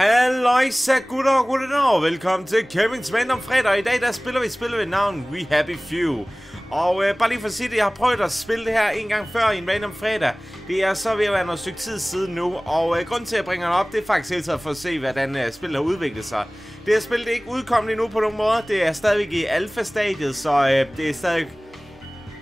Halløjsa gutter og gutter og velkommen til Kevins Random Fredag. I dag der spiller vi spillet ved navn We Happy Few. Og øh, bare lige for at sige det, jeg har prøvet at spille det her en gang før i en random fredag. Det er så ved at være noget stykke tid siden nu, og øh, grunden til at jeg bringer det op, det er faktisk helt taget for at se, hvordan øh, spillet har udviklet sig. Det her spil det er ikke udkommet endnu på nogen måde, det er stadigvæk i alfa-stadiet, så øh, det er stadig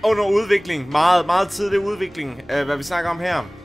under udvikling, meget, meget tidlig udvikling, øh, hvad vi snakker om her.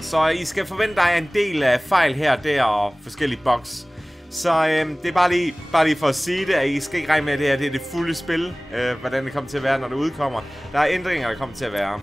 Så I skal forvente dig en del af fejl her og der og forskellige bugs. Så øhm, det er bare lige, bare lige for at sige det, at I skal ikke regne med, at det her det er det fulde spil, øh, hvordan det kommer til at være, når det udkommer. Der er ændringer, der kommer til at være.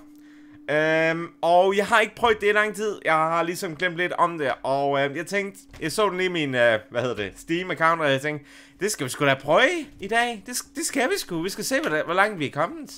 Øhm, og jeg har ikke prøvet det i lang tid. Jeg har ligesom glemt lidt om det. Og øhm, jeg tænkte, jeg så den lige i min, øh, hvad hedder det, Steam-account, og jeg tænkte, det skal vi sgu da prøve i dag. Det, det skal vi sgu. Vi skal se, hvor, hvor langt vi er kommet.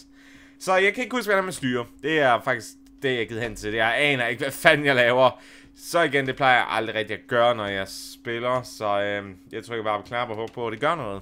Så jeg kan ikke huske, hvordan man styrer. Det er faktisk det, jeg givet hen til. Jeg aner ikke, hvad fanden jeg laver. Så igen, det plejer jeg aldrig rigtig at gøre, når jeg spiller. Så øh, jeg trykker bare på knap og håber på, at det gør noget.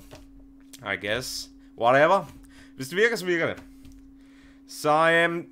I guess. Whatever. Hvis det virker, så virker det. Så øh,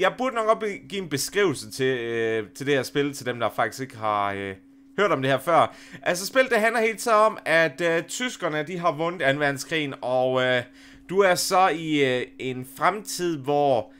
jeg burde nok op give en beskrivelse til, øh, til det her spil, til dem, der faktisk ikke har øh, hørt om det her før. Altså, spillet det handler helt så om, at øh, tyskerne, de har vundet 2. verdenskrigen, og øh, du er så i øh, en fremtid, hvor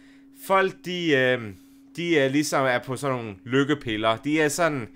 folk, de... Øh, de er ligesom er på sådan nogle lykkepiller. De er sådan,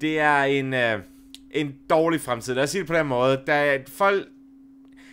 det er en, øh, en dårlig fremtid. Lad os sige det på den måde. Der er folk,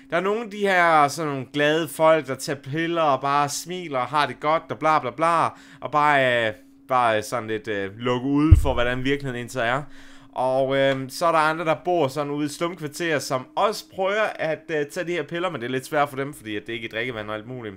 der er nogle af de her sådan nogle glade folk, der tager piller og bare smiler og har det godt og bla bla bla. Og bare, øh, bare sådan lidt øh, lukke ude for, hvordan virkeligheden indtil er. Og øh, så er der andre, der bor sådan ude i slumkvarterer, som også prøver at øh, tage de her piller, men det er lidt svært for dem, fordi at det ikke er drikkevand og alt muligt.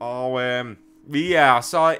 Og øh, vi er så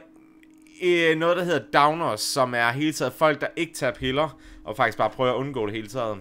øh, noget, der hedder downers, som er hele taget folk, der ikke tager piller, og faktisk bare prøver at undgå det hele taget.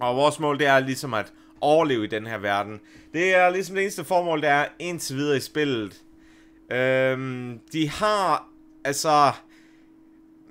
Og vores mål, det er ligesom at overleve i den her verden. Det er ligesom det eneste formål, der er indtil videre i spillet. Øhm, de har, altså,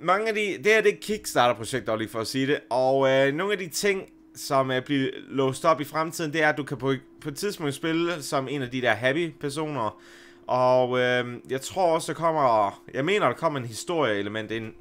mange af de, det her det er Kickstarter-projekt, lige for at sige det, og øh, nogle af de ting, som øh, er blevet låst op i fremtiden, det er, at du kan på, på et tidspunkt spille som en af de der happy-personer, og øh, jeg tror også, der kommer... Jeg mener, der kommer en historieelement ind.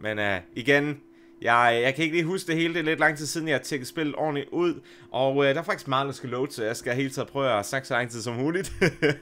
Men øh, igen, jeg, jeg kan ikke lige huske det hele. Det er lidt lang tid siden, jeg har tjekket spillet ordentligt ud. Og øh, der er faktisk meget, der skal load, så jeg skal hele tiden prøve at snakke så lang tid som muligt.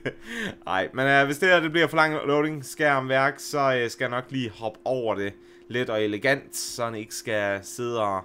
Nej, men øh, hvis det her det bliver for lang loading skærmværk, så øh, skal jeg nok lige hoppe over det lidt og elegant, så jeg ikke skal sidde og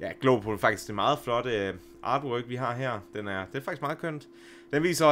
ja, glo på det. Faktisk det meget flotte øh, artwork, vi har her. Den er, det er faktisk meget kønt. Den viser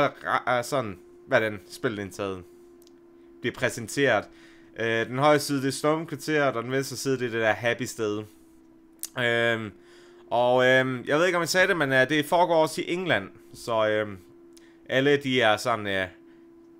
øh, sådan hvordan spilindtaget bliver præsenteret. Øh, den højre side, det er Stormkvarteret, og den venstre side, det er det der happy sted. Øh, og øh, jeg ved ikke, om jeg sagde det, men uh, det foregår også i England. Så øh, alle de er sådan uh,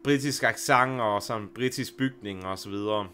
britisk accent og sådan britisk bygning og så videre.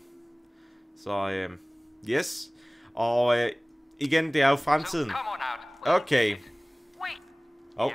Så øh, yes. Og øh, igen, det er jo fremtiden. Okay. Oh.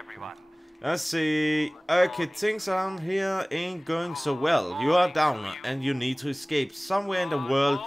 Let's see. Okay, things around here ain't going so well. You are down and you need to escape. Somewhere in the world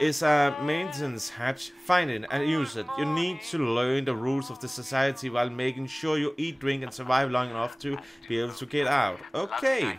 is a maintenance hatch. Find it and use it. You need to learn the rules of the society while making sure you eat, drink and survive long enough to be able to get out. Okay.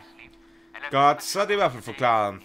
Godt, så er det i hvert fald forklaret.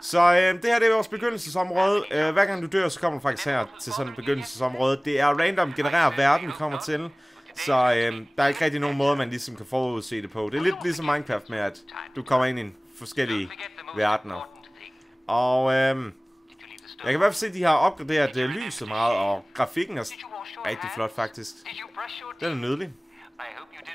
Så øh, det her det er vores begyndelsesområde. Øh, hver gang du dør, så kommer du faktisk her til sådan et begyndelsesområde. Det er random genereret verden, vi kommer til. Så øh, der er ikke rigtig nogen måde, man ligesom kan forudse det på. Det er lidt ligesom Minecraft med, at du kommer ind i forskellige verdener. Og øh, jeg kan i hvert fald se, at de har opgraderet øh, lyset meget, og grafikken er rigtig flot faktisk. Den er nydelig.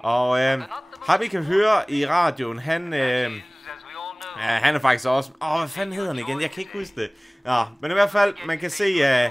Og øh, har vi kan høre i radioen, han... Øh, ja, han er faktisk også... Åh, oh, hvad fanden hedder han igen? Jeg kan ikke huske det. Ja, men i hvert fald, man kan se... Øh,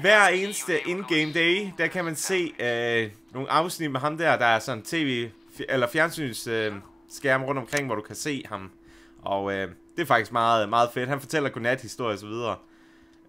hver eneste in-game day, der kan man se øh, nogle afsnit med ham der, der er sådan tv, eller fjernsyns øh, skærm rundt omkring, hvor du kan se ham. Og øh, det er faktisk meget, meget fedt. Han fortæller godnat-historier og så videre.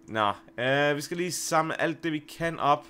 Nå, øh, vi skal lige samle alt det, vi kan op.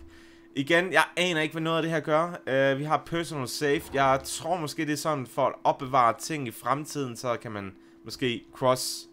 Igen, jeg aner ikke, hvad noget af det her gør. Øh, vi har personal safe. Jeg tror måske, det er sådan, for at opbevare ting i fremtiden, så kan man måske cross...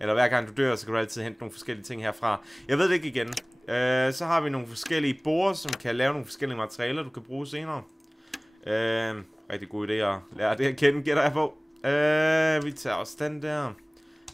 Eller hver gang du dør, så kan du altid hente nogle forskellige ting herfra. Jeg ved det ikke igen. Øh, så har vi nogle forskellige borer, som kan lave nogle forskellige materialer, du kan bruge senere. Øh, rigtig god idé at lære det at kende, gætter jeg på. Øh, vi tager også den der.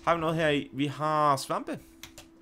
Har vi noget her i? Vi har svampe.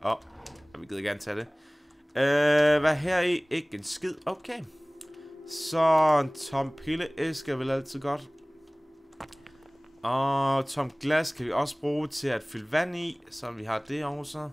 Åh, oh, vi gider gerne tage det. Øh, hvad her i? Ikke en skid. Okay. Så en tom pilleæske er vel altid godt. Og tom glas kan vi også bruge til at fylde vand i, så vi har det også.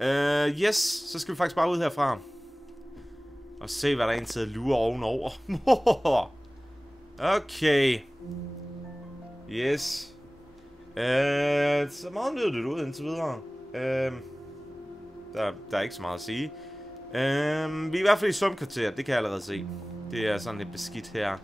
Øh, yes, så skal vi faktisk bare ud herfra. Og se, hvad der er en til at lure ovenover. okay. Yes. Øh, så meget lyder det ud indtil videre. Uh, der, der er ikke så meget at sige. Uh, vi er i hvert fald i sumkvarter, det kan jeg allerede se. Det er sådan lidt beskidt her.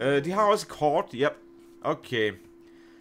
Uh, de har også kort, yep. Okay.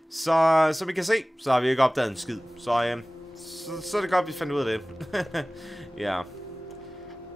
Så som I kan se, så har vi ikke opdaget en skid. Så, uh, så, så er det godt, vi fandt ud af det. ja.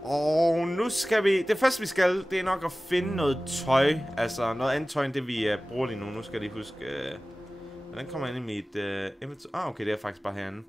Og nu skal vi... Det første, vi skal, det er nok at finde noget tøj. Altså, noget andet tøj, end det, vi uh, bruger lige nu. Nu skal jeg lige huske... Uh, hvordan kommer jeg ind i mit... Uh, ah, okay, det er faktisk bare herinde.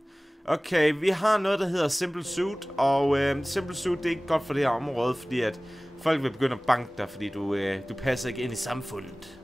Okay, vi har noget, der hedder Simple Suit. Og uh, Simple Suit, det er ikke godt for det her område, fordi at folk vil begynde at banke dig, fordi du, uh, du passer ikke ind i samfundet.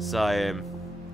Så uh,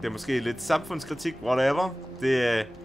det er måske lidt samfundskritik, whatever. Det, uh,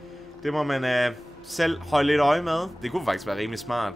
det må man øh, selv holde lidt øje med. Det kunne faktisk være rimelig smart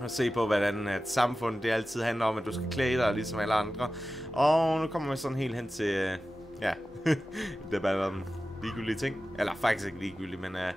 at se på, hvordan øh, et samfund det altid handler om, at du skal klæde dig ligesom alle andre. Og nu kommer vi sådan helt hen til, øh, ja, det er bare en ligegyldige ting. Eller faktisk ikke ligegyldig, men øh,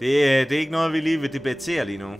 det, øh, det er ikke noget, vi lige vil debattere lige nu.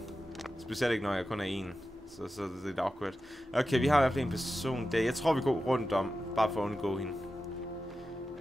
Specielt ikke, når jeg kun er en. Så, så det er lidt awkward. Okay, vi har i hvert fald en person der. Jeg tror, vi går rundt om, bare for at undgå hende.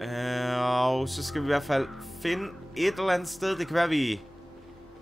Øh, og så skal vi i hvert fald finde et eller andet sted. Det kan være, vi...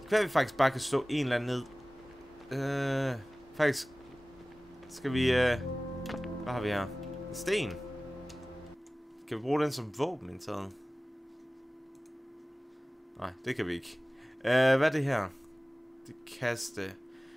Det kan være, vi faktisk bare kan stå en eller anden ned Øh, faktisk skal vi, øh, hvad har vi her? En sten. Kan vi bruge den som våben indtaget? Nej, det kan vi ikke. Øh, hvad er det her? Det kaste.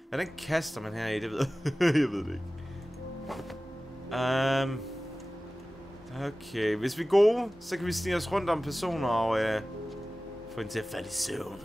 Hvordan kaster man her i? Det ved jeg ved det ikke. Um, okay, hvis vi er gode, så kan vi snige os rundt om personer og øh, få en til at falde i søvn.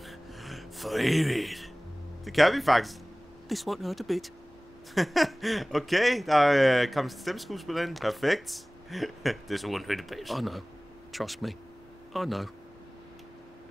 For evigt. Det kan vi faktisk. This won't hurt a bit. okay, der er øh, kommet stemmeskuespil ind. Perfekt. This won't hurt a bit. I know. Trust me. I know.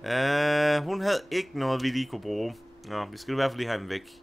Uh, hun havde ikke noget, vi lige kunne bruge. Nå, vi skal i hvert fald lige have dem væk.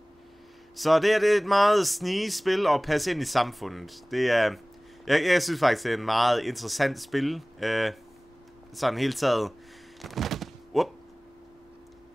Så det, er, det er et meget snigespil og passe ind i samfundet. Det er... Jeg, jeg synes faktisk, det er en meget interessant spil. Øh, sådan helt taget. Whoop.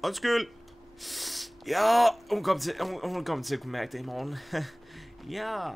Undskyld. Ja, hun kommer til, hun, hun kommer til at kunne mærke det i morgen. ja.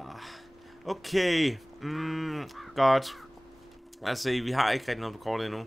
Okay. Mm, godt. Altså, vi har ikke rigtig noget på kortet endnu.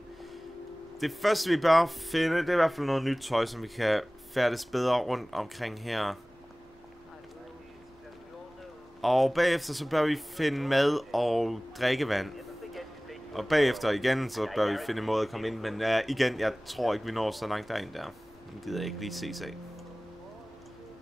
Det første, vi bør finde, det er i hvert fald noget nyt tøj, som vi kan færdes bedre rundt omkring her. Og bagefter, så bør vi finde mad og drikkevand. Og bagefter igen, så bør vi finde en måde at komme ind. Men uh, igen, jeg tror ikke, vi når så langt derind der. Det gider jeg ikke lige se sig.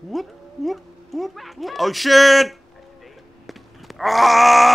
Whoop, whoop, whoop, whoop. Oh shit! Ah!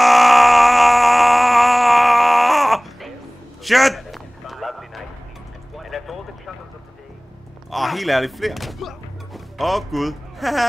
Shit! Åh, oh, helt ærligt, flere. Åh, oh, gud.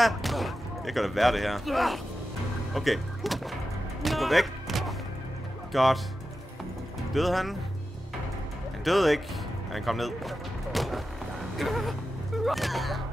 jeg kan da være det her. Okay. Gå væk. Godt. Døde han? Han døde ikke. Han kom ned.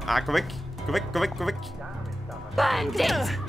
Ah, gå væk. Gå væk, gå væk, gå væk. Bandit!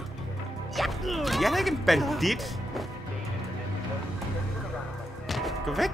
Jeg er ikke en bandit. Gå væk.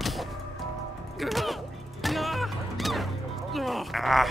Ah.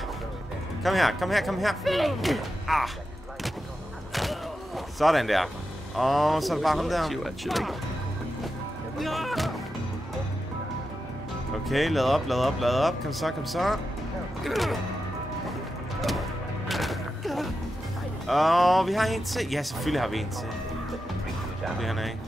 Kom her, kom her, kom her. Ah. Sådan der. Og så det bare ham der. Okay, lad op, lad op, lad op. Kom så, kom så. Åh, oh, vi har en til. Ja, selvfølgelig har vi en til. Det han er ikke.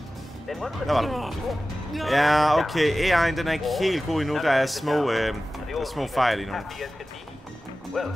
Der var der. Ja, okay. AI'en, den er ikke helt god endnu. Der er små, øh, der er små fejl endnu.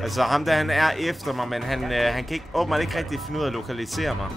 Altså, ham der, han er efter mig, men han, øh, han kan ikke, åbenbart ikke rigtig finde ud af at lokalisere mig.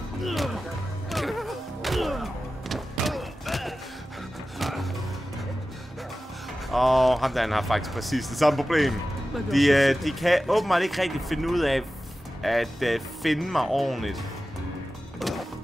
Og ham der, har faktisk præcis det samme problem. De, øh, de kan åbenbart ikke rigtig finde ud af at uh, finde mig ordentligt.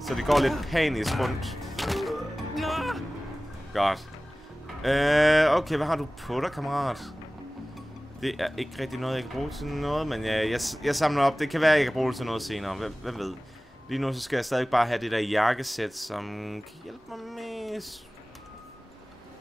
Så det går lidt panisk rundt. Godt. Uh, okay, hvad har du på dig, kammerat? Det er ikke rigtig noget, jeg kan bruge til noget, men jeg, jeg, jeg samler op. Det kan være, jeg kan bruge det til noget senere. Hvem, hvem ved? Lige nu så skal jeg stadig bare have det der jakkesæt, som kan hjælpe mig med...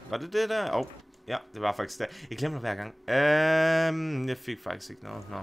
Var det det der? Åh, oh, ja, det var faktisk der. Jeg glemmer det hver gang. Øhm, jeg fik faktisk ikke noget. Nå.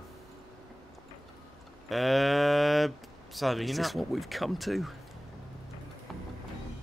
Øh, så havde vi hende her. what we've come to?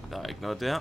Der er ikke noget der.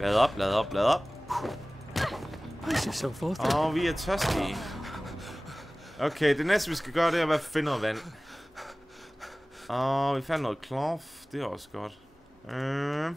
Lad op, lad op, lad op. Åh, oh, vi er tørstige. Okay, det næste vi skal gøre, det er at finde noget vand. Og vi fandt noget cloth. Det er også godt. Øh.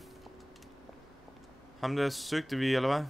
Ham der søgte vi, eller hvad?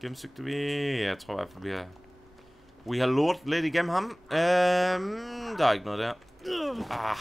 Gennemsøgte vi? Jeg tror i hvert fald, vi har... Vi har lort lidt igennem ham. Øhm, der er ikke noget der. Ah,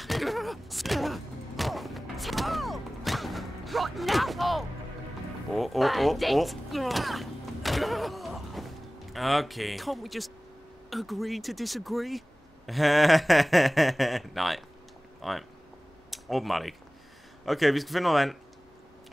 åh, åh, åh, åh. Okay. Can't we just agree to disagree? Nej. Nej. Åbenbart ikke. Okay, vi skal finde noget vand.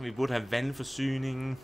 Vi burde have vandforsyningen.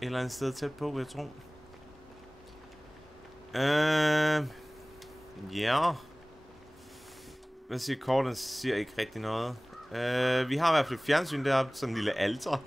Et eller andet sted tæt på, vil jeg tro. Øh... Ja. Hvad siger korten? siger ikke rigtig noget. Øh, vi har i hvert fald fjernsyn deroppe, sådan en lille alter.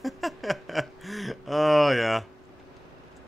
Åh, oh, ja.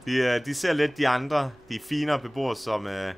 De, uh, de ser lidt de andre, de finere beboere som, uh,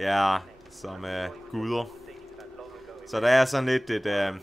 ja, som uh, guder. Så der er sådan lidt et, uh,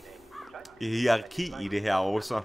et hierarki i det her også.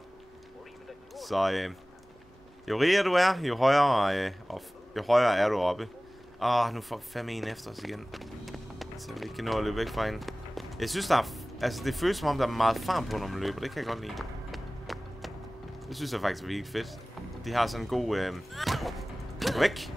Så uh, jo rigere du er, jo højere, uh, og jo højere er du oppe. Åh, oh, nu får vi fandme en efter os igen. Så vi ikke kan nå at løbe væk fra hende. Jeg synes, der er... Altså, det føles som om, der er meget farm på, når man løber. Det kan jeg godt lide. Det synes jeg faktisk er virkelig fedt. De har sådan en god... Øh... Gå væk!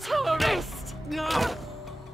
Tourist!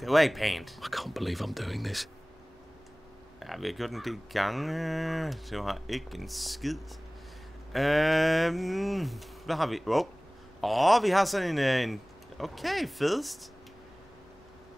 Det var ikke pænt. I can't believe I'm doing this. Ja, vi har gjort en del gange. Det var ikke en skid. Øhm, hvad har vi? Åh, oh. oh, vi har sådan en, øh, en... Okay, fedest.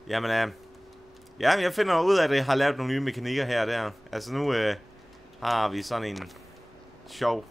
Jamen, øh, ja, men jeg finder ud af, at jeg har lavet nogle nye mekanikker her og der. Altså nu øh, har vi sådan en sjov.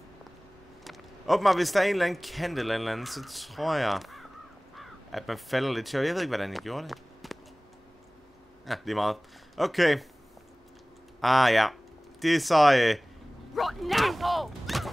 Åbenbart, hvis der er en eller anden kant eller en eller anden, så tror jeg, at man falder lidt sjov. Jeg ved ikke, hvordan jeg gjorde det. Ja, det er meget. Okay. Ah, ja. Det er så, øh...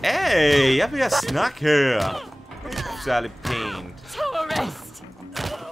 Hey, jeg vil snakke her. Ikke særlig pænt. Tourist!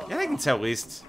Jeg er ikke en terrorist.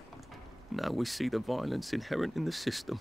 Now we see the violence inherent in the system.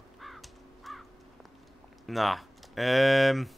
Nå. Øhm.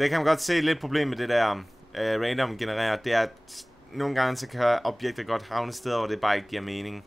Det kan man godt se lidt problem med det der uh, random genererer. Det er, at nogle gange så kan objekter godt havne steder, hvor det bare ikke giver mening.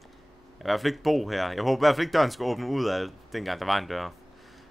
Jeg vil i hvert fald ikke bo her. Jeg håber i hvert fald ikke, døren skal åbne ud af, dengang der var en dør.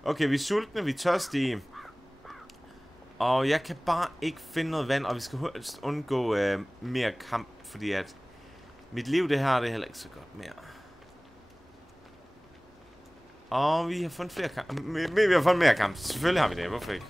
Okay, vi er sultne, vi er tørstige. Og jeg kan bare ikke finde noget vand, og vi skal helst undgå øh, mere kamp, fordi at mit liv det her, det er heller ikke så godt mere. Og vi har fundet flere kamp. Vi, vi har fundet mere kamp. Selvfølgelig har vi det. Hvorfor ikke?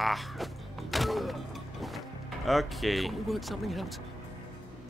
Ah. Okay. Can't we work something out?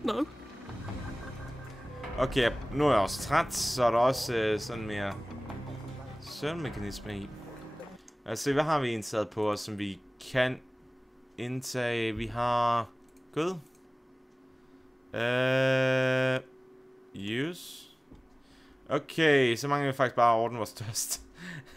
No? Okay, nu er jeg også træt, så er der også øh, sådan mere søvnmekanisme i. Altså, hvad har vi indsat på os, som vi kan indtage? Vi har... Gud. Øh... Use. Okay, så mangler vi faktisk bare at ordne vores tørst.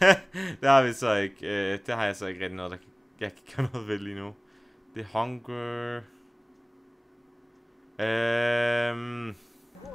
det har vi så ikke. Øh, det har jeg så ikke rigtig noget, der jeg kan gøre noget ved lige nu. Det er hunger. Øhm... I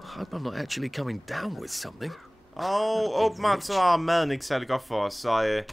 hope I'm not actually coming down with something. Og åbenbart så var maden ikke særlig godt for os, så øh,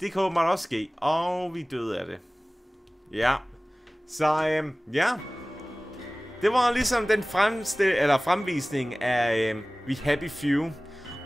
det kan åbenbart også ske. Og vi døde af det. Ja. Så øhm, ja. Det var ligesom den fremstil, eller fremvisning af øhm, We Happy Few.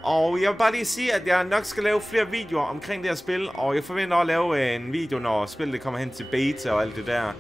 Og jeg vil bare lige sige, at jeg nok skal lave flere videoer omkring det her spil. Og jeg forventer at lave øh, en video, når spillet kommer hen til beta og alt det der.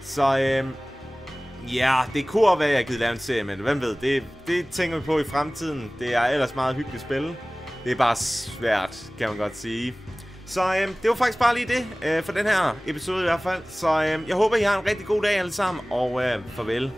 Så øhm, Ja, det kunne være, at jeg givet lave en serie, men hvem ved, det, det tænker vi på i fremtiden. Det er ellers meget hyggeligt spil. Det er bare svært, kan man godt sige. Så øhm, det var faktisk bare lige det øh, for den her episode i hvert fald. Så øhm, jeg håber, I har en rigtig god dag alle sammen, og øh, farvel.